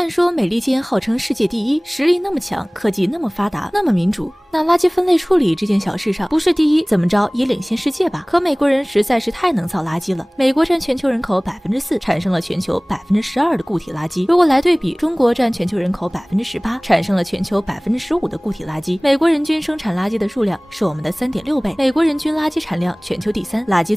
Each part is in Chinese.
按说美利坚号称世界第一，实力那么强，科技那么发达，那么民主。那垃圾分类处理这件小事上，不是第一，怎么着也领先世界吧？可美国人实在是太能造垃圾了。美国占全球人口百分之四，产生了全球百分之十二的固体垃圾。如果来对比，中国占全球人口百分之十八，产生了全球百分之十五的固体垃圾。美国人均生产垃圾的数量是我们的三点六倍。美国人均垃圾产量全球第三，垃圾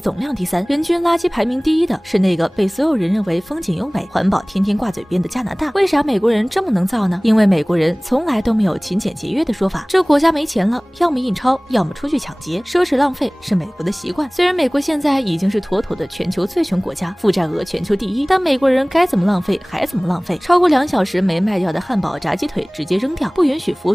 总量第三，人均垃圾排名第一的是那个被所有人认为风景优美、环保天天挂嘴边的加拿大。为啥美国人这么能造呢？因为美国人从来都没有勤俭节约的说法。这国家没没钱了，要么印钞，要么出去抢劫，奢侈浪费是美国的习惯。虽然美国现在已经是妥妥的全球最穷国家，负债额全球第一，但美国人该怎么浪费还怎么浪费。超过两小时没卖掉的汉堡、炸鸡腿直接扔掉，不允许服务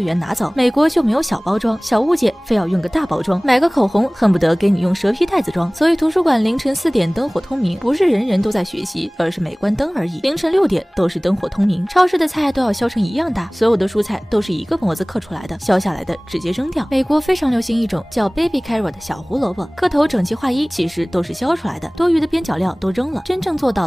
员拿走。美国就没有小包装、小物件，非要用个大包装。买个口红恨不得给你用蛇皮袋子装。所以图书馆凌晨四点灯火通明，不是人人都在学习，而是没关灯而已。凌晨六点都是灯火通明。超市的菜都要削成一样大，所有的蔬菜都是一个模子刻出来的，削下来的直直接扔掉。美国。非常流行一种叫 baby carrot 的小胡萝卜，个头整齐划一，其实都是削出来的，多余的边角料都扔了，真正做到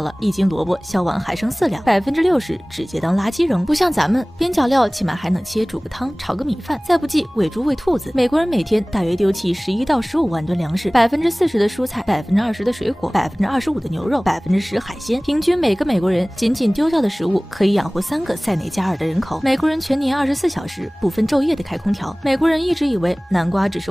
了一斤萝卜削完还剩四两，百分之六十直接当垃圾扔。不像咱们，边角料起码还能切煮个汤，炒个米饭，再不济喂猪喂兔子。美国人每天大约丢弃十一到十五万吨粮食，百分之四十的蔬菜，百分之二十的水果，百分之二十五的牛肉，百分之十海鲜，平均每个美国人仅仅丢掉的食物可以养活三个塞内加尔的人口。美国人全年二十四小时不分昼夜的开空调。美国国人一直以为。南瓜只是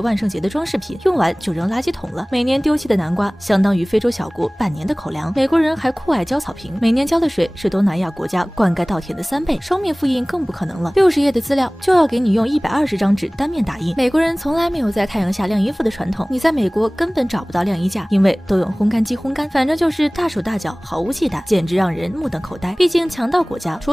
万圣节的装饰品，用完就扔垃圾桶了。每年丢弃的南瓜相当于非洲小国半年的口粮。美国人还酷爱浇草坪，每年浇的水是东南亚国家灌溉稻田的三倍。双面复印更不可能了，六十页的资料就要给你用一百二十张纸单面打印。美国人从来没有在太阳下晾衣服的传统，你在美国根本找不到晾衣架，因为都用烘干机烘干。反正就是大手大脚，毫无忌惮，简直让人目瞪口呆。毕竟强盗国家除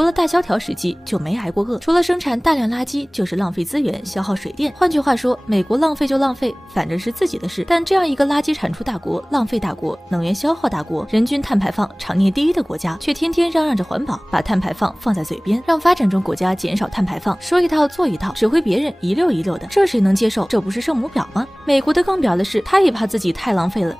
了大萧条时期就没挨过饿，除了生产大量垃圾就是浪费资源、消耗水电。换句话说。美国浪费就浪费，反正是自己的事。但这样一个垃圾产出大国、浪费大国、能源消耗大国、人均碳排放常年第一的国家，却天天嚷嚷着环保，把碳排放放在嘴边，让发展中国家减少碳排放，说一套做一套，指挥别人一溜一溜的，这谁能接受？这不是圣母婊吗？美国的更婊的是，他也怕自己太浪费了，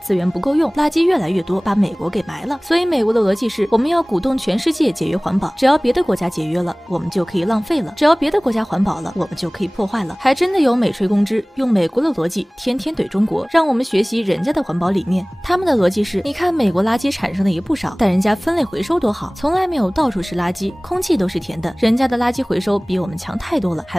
资源不够用，垃圾越来越多，把美国给埋了。所以美国的逻辑是，我们要鼓动全世界节约环保，只要别的国家节约了，我们就可以浪费了；只要别的国家环保了，我们就可以破坏了。还真的有美吹公知。用美国的逻辑天天怼中国，让我们学习人家的环保理念。他们的逻辑是：你看美国垃圾产生的也不少，但人家分类回收多好，从来没有到处是垃圾，空气都是甜的。人家的垃圾回收比我们强太多了，还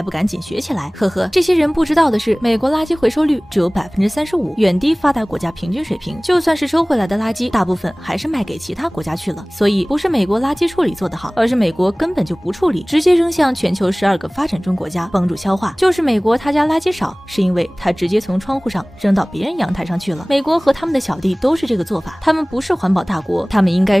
不赶紧学起来？呵呵，这些人不知道的是，美国垃圾回收率只有百分之三十五，远低发达国家平均水平。就算是收回来的垃圾，大部分还是卖给其他国家去了。所以不是美国垃圾处理做得好，而是美国根本就不处理，直接扔向全球十二个发展中国家帮助消化。就是美国国他家垃圾少。是因为他直接从窗户上扔到别人阳台上去了。美国和他们的小弟都是这个做法，他们不是环保大国，他们应该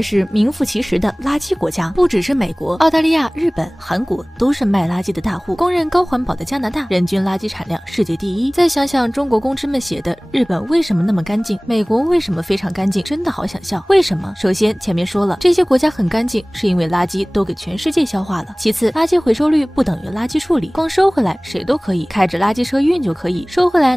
是名副其实的垃圾国家。不只是美国、澳大利亚、日本、韩国都是卖垃圾的大户。公认高环保的加拿大，人均垃圾产量世界第一。再想想中国公知们写的，日本为什么那么干净？美国为什么非常干净？真的好想笑。为什么？首先前面说了，这些国家很干净，是因为垃圾都给全世界消化了。其次，垃圾回收率不等于垃圾处理，光收回来谁都可以，开着垃圾车运就。可以收回来，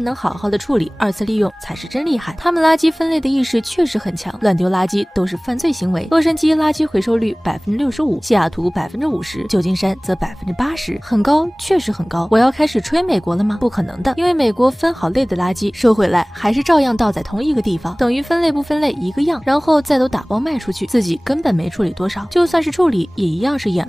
能好好的处理，二次利用才是真厉害。他们垃圾分类的意识确实很强，乱丢垃圾都是犯罪行为。洛杉矶垃圾回收率百分之六十五，西雅图百分之五十，旧金山则百分之八十，很高，确实很高。我要开始吹美国了吗？不可能的，因为美国分好类的垃圾收回来，还是照样倒在同一个地方，等于分类不分类一个样，然后再都打包卖出去，自己根本没处理多少。就算是处理，也一样是掩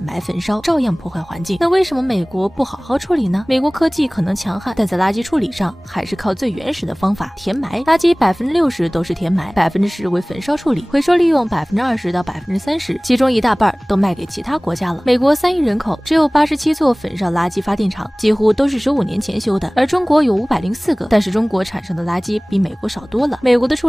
埋焚烧，照样破坏环境。那为什么美国不好好处理呢？美国科技可能强悍，但在垃圾。处理上还是靠最原始的方法填埋垃圾，百分之六十都是填埋，百分之十为焚烧处理，回收利用百分之二十到百分之三十，其中一大半都卖给其他国家了。美国三亿人口，只有八十七座焚烧垃圾发电厂，几乎都是十五年前修的，而中国有五百零四个，但是中国产生的垃圾比美国少多了，美国的处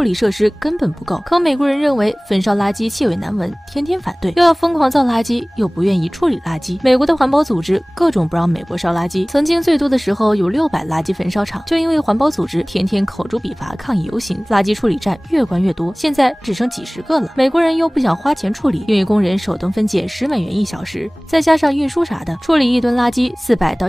理设施根本不够。可美国人认为焚烧垃圾气味难闻，天天反对，又要疯狂造垃圾，又不愿意处理垃圾。美国的环保组织各种不让美国烧垃圾，曾经最多的时候。候有六百垃圾焚烧厂，就因为环保组织天天口诛笔伐、抗议游行，垃圾处理站越关越多，现在只剩几十个了。美国人又不想花钱处理，因为工人手动分解十美元一小时，再加上运输啥的，处理一吨垃圾四百到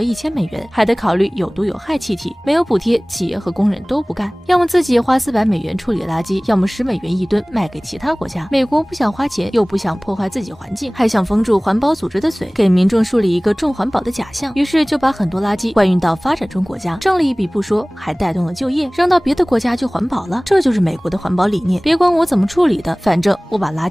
一千美元，还得考虑有毒有害气体，没有补贴，企业和工人都不干，要么自己花四百美元处理垃圾，要么十美元一吨卖给其他国家。美国不想花钱，又不想破坏自己环境，还想封住环保组织的嘴，给民众树立一个重环保的假象，于是就把很多垃圾外运到发展中国家，挣了一笔不说，还带动了就业，扔到别的国家就环保了。这就是美国的环保理念，别管我怎么处理的，反正我把垃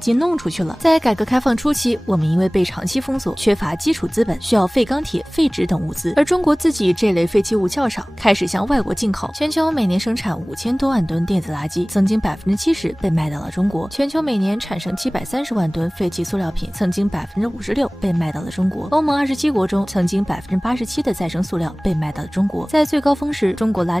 圾弄出去了。在改革开放初期，我们因为被长期封锁，缺乏基础资本，需要废钢铁、废纸等物资，而中国自己这类废弃物较少，开始向外国进口。全球每年生产五千多万吨电子垃圾，曾经百分之七十被卖到了中国。全球每年产生七百三十万吨废弃塑料品，曾经百分之五十六被卖到了中国。欧盟二十七国中，曾经百分之八十七的再生塑料被卖到了中国。在最高峰时，中国垃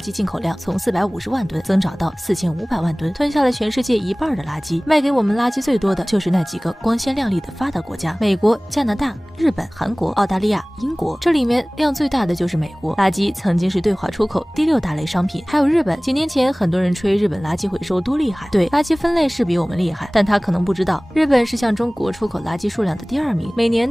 圾进口量从四百五十万吨增长到四千五百万吨，吞下了全世界一半的垃圾。卖给我们垃圾最多的就是那几个光鲜亮丽的发达国家：美国、加拿大、日本、韩国、澳大利亚、英国。这里面量最大的就是美国。垃圾曾经是对华出口第六大类商品，还有日本。几年前，很多人吹日本垃圾回收多厉害，对，垃圾分类是比我们厉害，但他可能不知道，日本是向中国出口垃圾数量的第二名，每年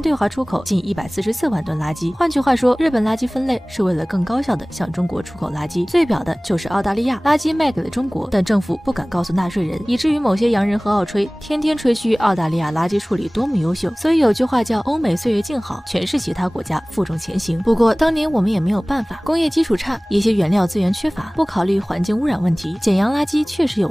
对华出口近一百四十四万吨垃圾。换句话说，日本垃圾分类是为了更更高效的向中国出口垃圾。最表的就是澳大利亚，垃圾卖给了中国，但政府不敢告诉纳税人，以至于某些洋人和澳吹天天吹嘘澳大利亚垃圾处理多么优秀。所以有句话叫“欧美岁月静好，全是其他国家负重前行”。不过当年我们也没有办法，工业基础差，一些原料资源缺乏，不考虑环境污染问题，捡洋垃圾确实有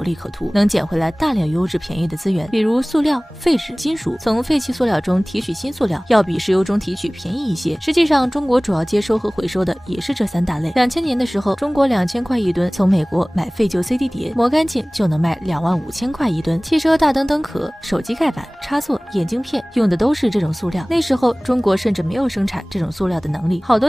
利可图，能捡回来大量优质便宜的资源，比如塑料、废纸、金属。从废弃塑料中提取新塑料，要比石油中提取便宜一些。实际上，中国主要接收和回收的也是这三大类。两千年的时候，中国两千块一吨，从美国买废旧 CD 碟，磨干净就能卖两万五千块一吨。汽车大灯灯壳、手机盖板、插座、眼镜片用的都是这种塑料。那时候中国甚至没有生产这种塑料的能力，好多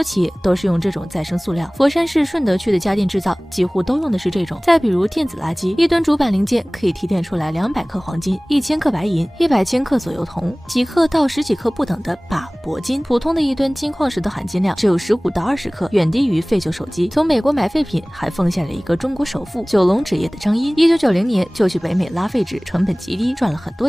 企业都是用这种再生塑料。佛山市顺德区的家电制造几乎都用的是这种。再比如电子垃圾，一吨主板零件可以提炼出来两百克黄金、一千克白银、一百千克左右铜、几克到十几克不等的钯、铂金。普通的一吨金矿石的含金量只有十五到二十克，远低低于废旧手机。从美国买废品还奉献了一个中国首富九龙纸业的张茵，一九九零年就去北美拉废纸，成本极低，赚了很多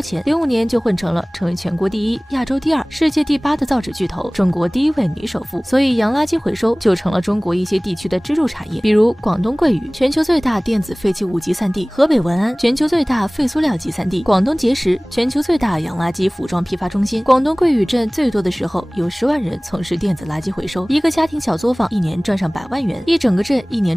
钱。零五年就混成了成为全国第一、亚洲第二、世界第八的造纸巨头，中国第一位女首富。所以洋垃圾回收就成了中国一些地区的支柱产业，比如广东桂屿，全球最大电子废弃物集散地；河北文安，全球最大废塑料集散地；广东碣石，全球最大洋垃圾服装批发中心。广东桂屿镇最多的时候有十万人从事电子垃圾回收，一个家庭小作坊一年年赚上百万元，一整个镇一年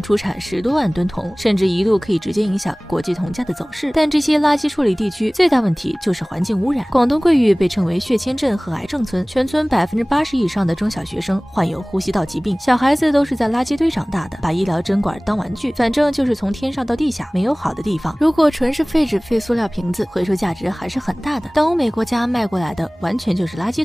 出产十多万吨铜，甚至一度可以直接影响国际铜价的走势。但这些垃圾处理地区最大问题就是环境污染。广东桂玉被称为血铅镇和癌症村，全村百分之八十以上的中小学生患有呼吸道疾病，小孩子都是在垃圾堆长大的，把医疗针管当玩具，反正就是从天上到地下没有好的地方。如果纯是废纸、废塑料瓶子，回收价值还是很大的。但欧美国家卖过来的完全就是垃圾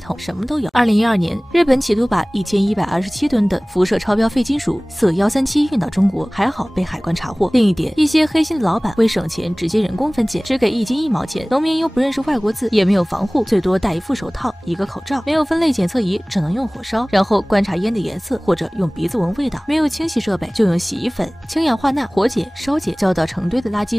桶，什么都有。二零一二年，日本企图把一千一百二十七吨的辐射超标要废金属铯幺三七运到中国，还好被海关查获。另一点，一些黑心的老板为省钱，直接人工分拣，只给一斤一毛钱。农民又不认识外国字，也没有防护，最多戴一副手套、一个口罩，没有分类检测仪，只能用火烧，然后观察烟的颜色，或者用鼻子闻味道。没有清洗设备，就用洗衣粉、氢氧化钠火碱烧碱浇到成堆的垃圾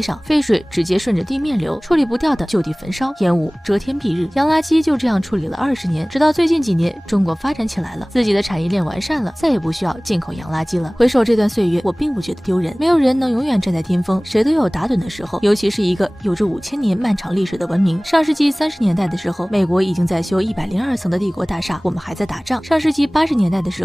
上，废水直接顺着地面流，处理不掉的就地焚烧，烟雾遮天蔽日。洋垃圾就这样处理了二十年，直到最近几年，中国发展起来了，自己的产业链完善了，再也不需要进进口洋垃圾了。回首这段岁月，我并不觉得丢人。没有人能永远站在巅峰，谁都有打盹的时候，尤其是一个有着五千年漫长历史的文明。上世纪三十年代的时候，美国已经在修一百零二层的帝国大厦，我们还在打仗。上世纪八十年代的时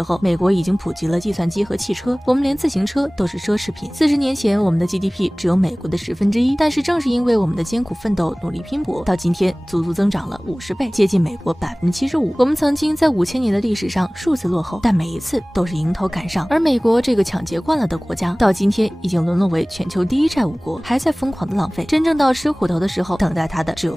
候，美国已经普及了计算机和汽车，我们连自行车都是奢侈品。四十年前，我们的 GDP 只有美国的十分之一，但是正是因为我们的艰苦奋斗、努力拼搏，到今天足足增长了五十倍，接近美国百分之七十五。我们曾经在五千年的历史上数次落后，但每一次都是迎头赶上。而美国这个抢劫惯了的国家，到今天已经沦落为全球第一债务国，还在疯狂的浪费。真正到吃苦头的时候，等待它的只有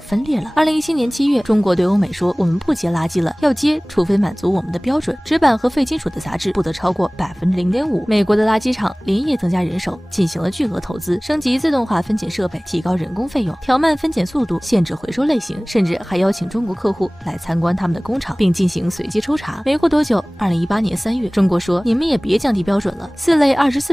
分裂了。二零一七年七月，中国对欧美说，我们不接垃圾了，要接，除非满足我们的标准，纸板和废金属的杂质不得超过百分之零点五。美国的垃圾厂连夜增加人手，进行了巨额投资，升级自动化分拣设备，提高人工费用，调慢分拣速度，限制回收类型，甚至还邀请中国客户来参观他们的工厂，并进行随机抽查。没过多久，二零一八年三月，中国说你们也。也别降低标准了，四类二十四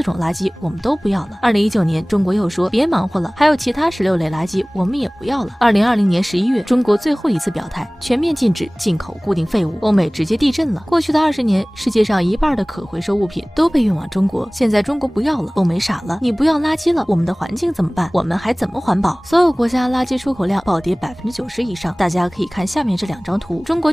种垃圾我们都不要了。二零一九年，中国又说别忙活了，还有其他十六类垃圾我们也不要了。二零二零年十一月，中国最后一次表态，全面禁止进口固定废物，欧美直接地震了。过去的二十年，世界上一半的可回收物品都被运往中国，现在中国不要了，欧美傻了，你不要垃圾了，我们的环境怎么办？我们还怎么环保？所有国家垃圾出口量暴跌百分之九十以上，大家可以看下面这两张图，中国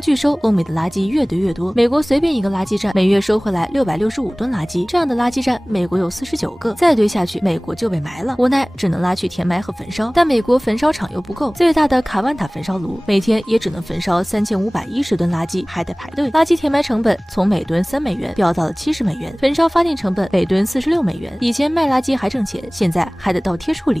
拒收，欧美的垃圾越堆越多，美国随便一个垃圾站每月收回来六百六十五吨垃圾，这样的垃圾站美国有四十九个，再堆下去美国就被埋了，无奈只能拉去填埋和焚烧，但美国焚烧厂又不够，最大的卡万塔焚烧炉每天也只能焚烧三千五百一十吨垃圾，还得排队，垃圾填埋成本从每吨三美元飙到了七十美元，焚烧发电成本每吨四十六美元，以前卖垃圾还挣钱，现在还得倒贴处理。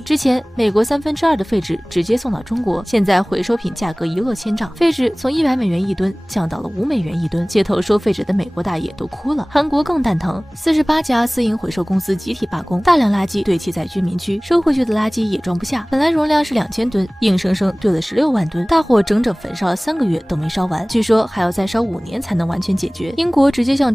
之前美国三分之二的废纸直接送到中国，现在回收品价格一落千丈，废纸从一百美元一吨降到了五美元一吨，街头收废纸的美国大爷都哭了。韩国更大蛋疼，四十八家私营回收公司集体罢工，大量垃圾堆砌在居民区，收回去的垃圾也装不下，本来容量是两千吨，硬生生堆了十六万吨，大火整整焚烧了三个月都没烧完，据说还要再烧五年才能完全解决。英国直接向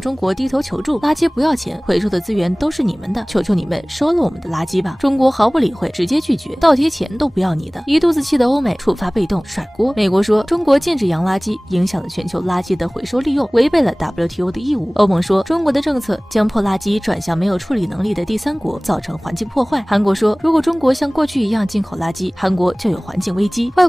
中国低头求助，垃圾不要钱，回收的资源都是你们的，求求你们收了我们的垃圾吧。中国毫不理会，直接拒绝，倒贴钱都不要你的。一肚子气的欧美触发被动甩锅，美国说中国禁止洋垃圾，影响了全球垃圾的回收利用，违背了 WTO 的义务。欧盟说中国的政策将破垃圾转向没有处理能力的第三国，造成环境破坏。韩国说如果中国像过去一样进口垃圾，韩国就有环境危机。外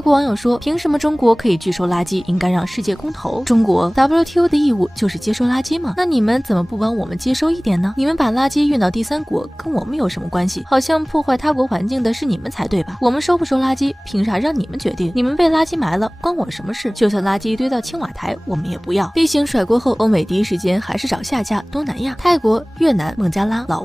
国网友说凭什么中国可以拒收垃圾？应该让世界公投。中国 WTO 的义务就是接收垃圾吗？那你们怎么不帮我们接收一点呢？你们把垃圾运到第三国，跟我们有什么关系？好像破坏他国环境的是你们才对吧？我们收不收垃圾，凭啥让你们决定？你们被垃圾埋了，关我什么事？就算垃圾堆到青瓦台，我们也不要。例行甩锅后，欧美第一时间还是找下家东南亚，泰国、越南、孟加拉、老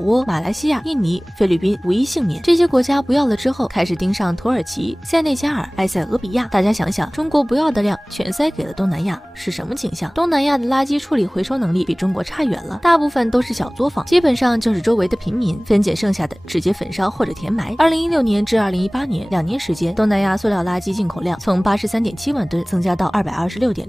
挝、马来西亚、印尼、菲律宾无一幸免。这些国家不要了之后，开始盯上土耳其、塞内加尔、埃塞俄比亚。大家想想，中国不要的量全塞给了东南亚，是什么景象？东南亚的垃圾处理回收能力比中国差远了，大部分都是小作坊，基本上就是周围的平民分拣剩下的，直接焚烧或者填埋。二零一六年至二零一八年两年时间，东南亚塑料垃圾进口量从八十三点七万吨增加到二百二十六点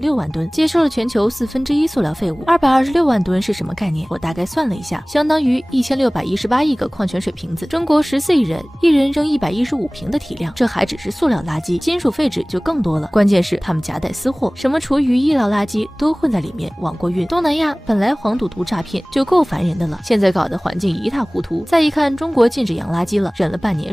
六万吨，接收了全球四分之一塑料废物。二百二十六万吨是什么概念？我大概算了一下，相当于一千六百一十八亿个矿泉水瓶子。中国十四亿人，一人扔一百一十五瓶的体量，这还只是塑料垃圾，金属废纸就更多了。关键是他们夹带私货，什么厨余、医疗垃圾都混在里面往过运。东南亚本来黄赌毒诈骗就够烦人的了，现在搞得环境一塌糊涂。再一看中国禁止洋垃圾了，忍了半年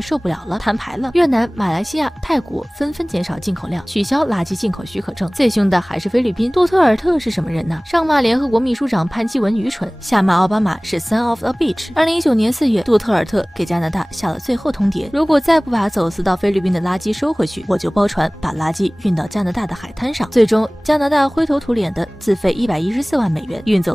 受不了了，摊牌了。越南、马来西亚、泰国纷纷减少进口量，取消垃圾进口许可证。最凶的还是菲律宾，杜特尔特是什么人呢？上骂联合国秘书长潘基文愚蠢，下骂奥巴马是 son of a bitch。二零一九年四月，杜特尔特给加拿大下了最后通牒：如果再不把走私到菲律宾的垃圾收回去，我就包船把垃圾运到加拿大的海滩上。最终，加拿大灰头土脸的自费一百一十四万美元运走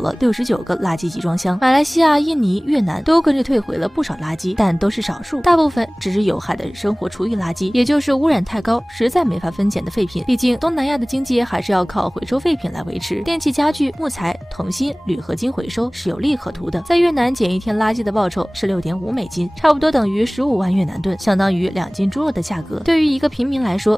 了六十九个垃圾集装箱。马来西亚、印尼、越南都跟着退回了不少垃圾，但都是少数，大部分只是有害的生活厨余垃圾，也就是污染太高，实在没法分拣的废品。毕竟东南亚的经济还是要靠回收废品来维持，电器、家具、木材、铜锌、铝合金回收有利可图的。在越南捡一天垃圾的报酬是六点五美金，差不多等于十五万越南盾，相当于两斤猪肉的价格。对于一个平民来说，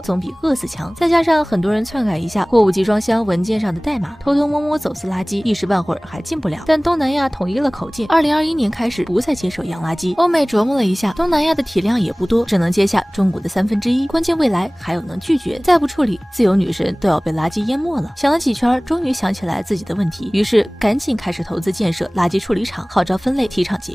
总比饿死强。再加上很多人篡改一下货物集装箱文件上的代码，偷偷摸摸走私垃圾，一时半会儿还进不了。但东南亚统一了口径，二零二一年开始不再接受洋垃圾。欧美琢磨了一下，东南亚的体量也不多，只能接下中国的三分之一。关键未来还有能拒绝，再不处理，自由女神都要被垃圾淹没了。想了几圈，终于想起来自己的问题，于是赶紧开始投资建设垃圾处理厂，号召分类，提倡节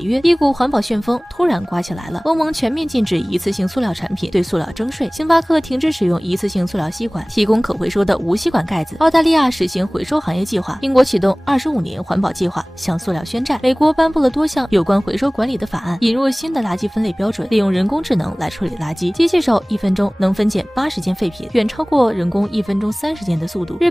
约。一股环保旋风突然刮起来了，欧盟全面禁止一次性塑料产品，对塑料征税。星巴克停止使用一次性塑料吸管，提供可回收的无吸管盖子。澳大利亚实行回收行业计划，英国启动二十五年环保计划，向塑料宣战。美国颁布了多项有关回收管理的法案，引入新的垃圾分类标准，利用人工智能来处理垃圾，机器手一分钟能分拣八十件废品，远超过人工一分钟三十件的速度。日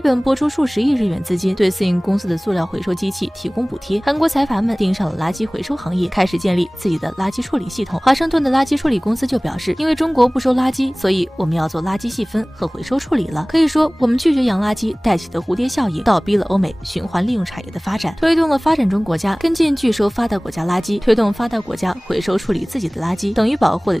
本拨出数十亿日元资金，对私营公司的塑料回收机器提供补贴。韩国财阀们盯上了垃圾回收行业，开始建立自己的垃圾处理系统。华盛顿的垃圾处理公司就表示，因为中国不收垃圾，所以我们要做垃圾细分和回收处理了。可以说，我们拒绝洋垃圾带起的蝴蝶效应，倒逼了欧美循环利用产业的发展，推动了发展中国家跟进拒收发达国家垃圾，推动发达国家回收处理自己的垃圾，等于保护了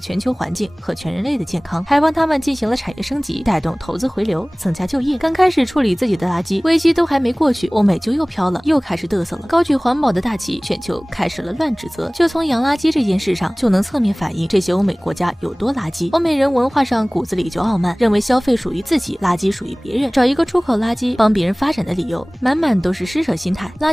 全球环境和全人类的健康，还帮他们进行了产业升级，带动投资回流，增加就业。刚开始处理自己的垃圾，危机都还没过去，欧美就又飘了，又开始嘚瑟了，高举环环保的大旗，全球开始了乱指责。就从洋垃圾这件事上，就能侧面反映这些欧美国家有多垃圾。欧美人文化上骨子里就傲慢，认为消费属于自己，垃圾属于别人，找一个出口垃圾帮别人发展的理由，满满都是施舍心态。垃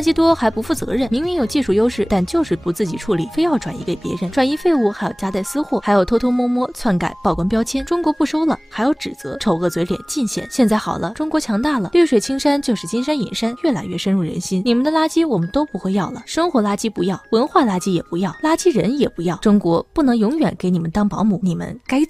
圾多还不负责任，明明有技术优势，但就是不自己处理，非要转移给别人。转移废物还要夹带私货，还要偷偷摸摸篡改报关标签。中国不收了，还要指责，丑恶嘴脸尽显。现在好了，中国强大了，绿水青山就是金山银山，越来越深入人心。你们的垃圾我们都不会要了，生活垃圾不要，文化垃圾也不要，垃圾人也不要。中国不能永远给你们当保姆，你们该。